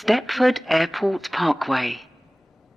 Stepford Airport Parkway.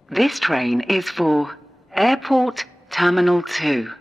This train is for Airport Terminal 2.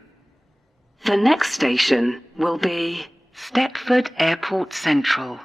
The next station will be Stepford Airport Central.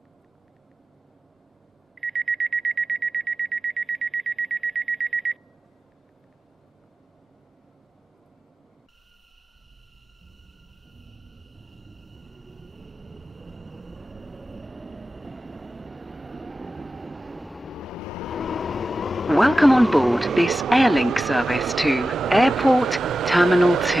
Welcome on board this Airlink service to Airport Terminal 2.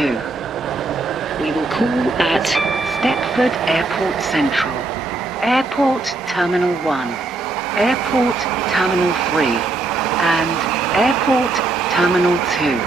We will call at Stepford Airport Central, Airport Terminal 1, Airport Terminal 3, and Airport Terminal 2.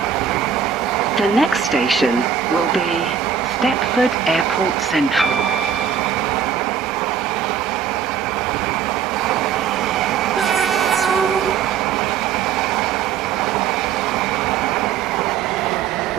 The next station will be Stepford Airport Central.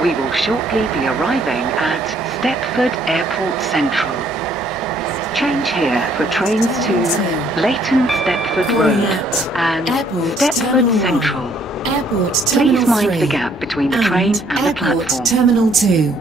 We will shortly be arriving at Stepford Airport Central. Change here for trains to Leighton Stepford Road and Airport Stepford Central. Airport Terminal Please mind 3, the gap between the train and the Airport platform. Terminal 2.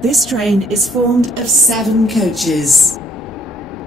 This train is formed of seven coaches.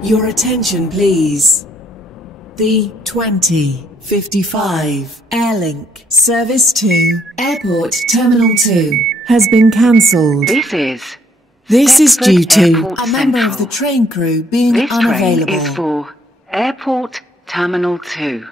Your attention, please. The 2055 Airlink Service to Airport Terminal 2 has been cancelled. This is This is due to Airport a member of the train crew being This train unavailable. is for Airport Terminal 2.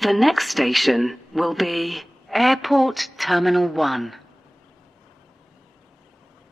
The next station will be Airport Terminal 1.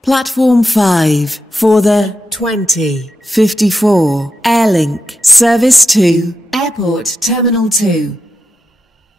Platform 5 for the 2054 Airlink Service to Airport Terminal 2.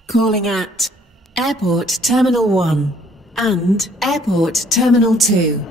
Calling at Airport Terminal 1 and Airport Terminal 2.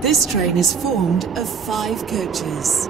This train is formed of five coaches.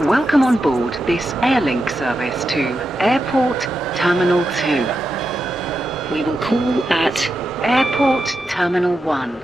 Welcome on board this Airlink service to Airport Terminal 2. We will call at Airport Terminal 1,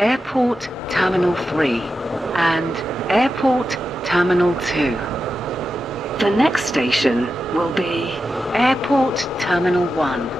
Airport Terminal 3, and Airport Terminal 2. The next station will be Airport Terminal 1.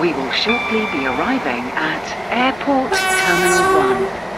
We will shortly be arriving at Airport Terminal 1.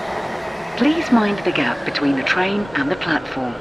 Please mind the gap between the train and the platform.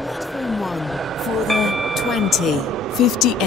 Platform 1 for the 2058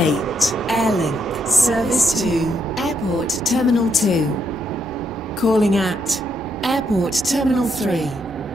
Airlink Service to Airport Terminal 2. Calling at Airport Terminal 3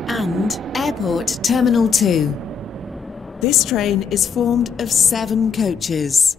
and Airport Terminal 2. This train is formed of seven coaches.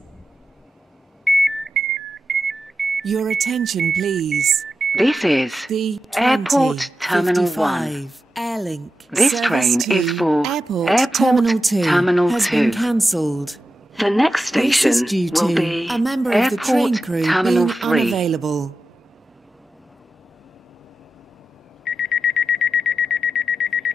Your attention, please. This is The Airport Terminal 1. Airlink This train is for Airport, Airport Terminal 2 Terminal has 2. been cancelled. The next station is due will to be a member Airport of the train crew Terminal being 3. unavailable.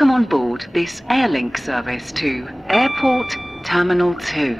Welcome on board this Airlink service to Airport Terminal 2.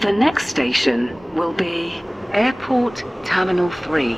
The next station will be Airport Terminal 3.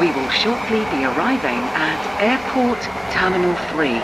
We will shortly be arriving at Airport Terminal 3.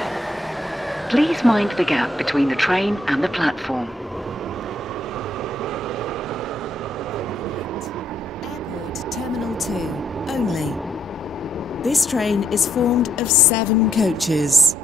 Please mind the gap between the train and the platform. Airport Terminal 2 only. This train is formed of seven coaches.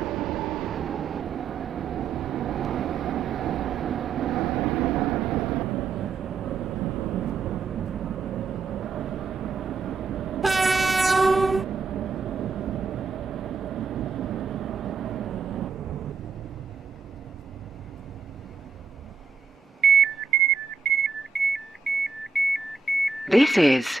This is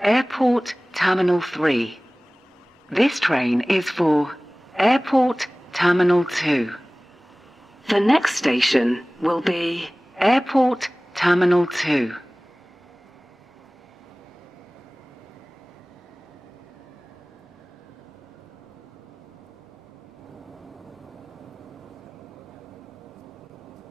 Airport Terminal 3. This train is for Airport Terminal 2. The next station will be Airport Terminal 2.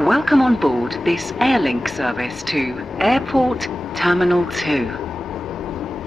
Welcome on board this Airlink service to Airport Terminal 2.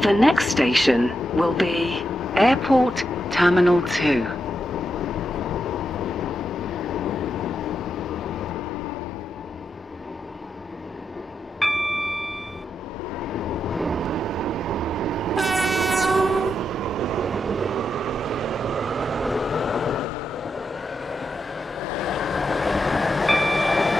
The next station will be Airport Terminal 2.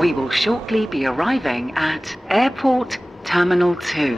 We will shortly be arriving at Airport Terminal 2.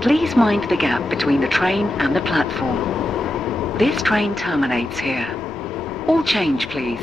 Please mind the gap between the train and the platform. This train terminates here. All change, please.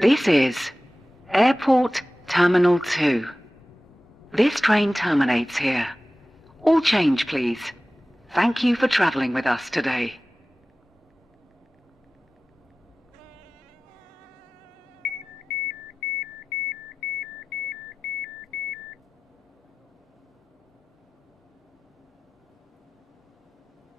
This is Airport Terminal 2. This train terminates here. All change, please. Thank you for travelling with us today.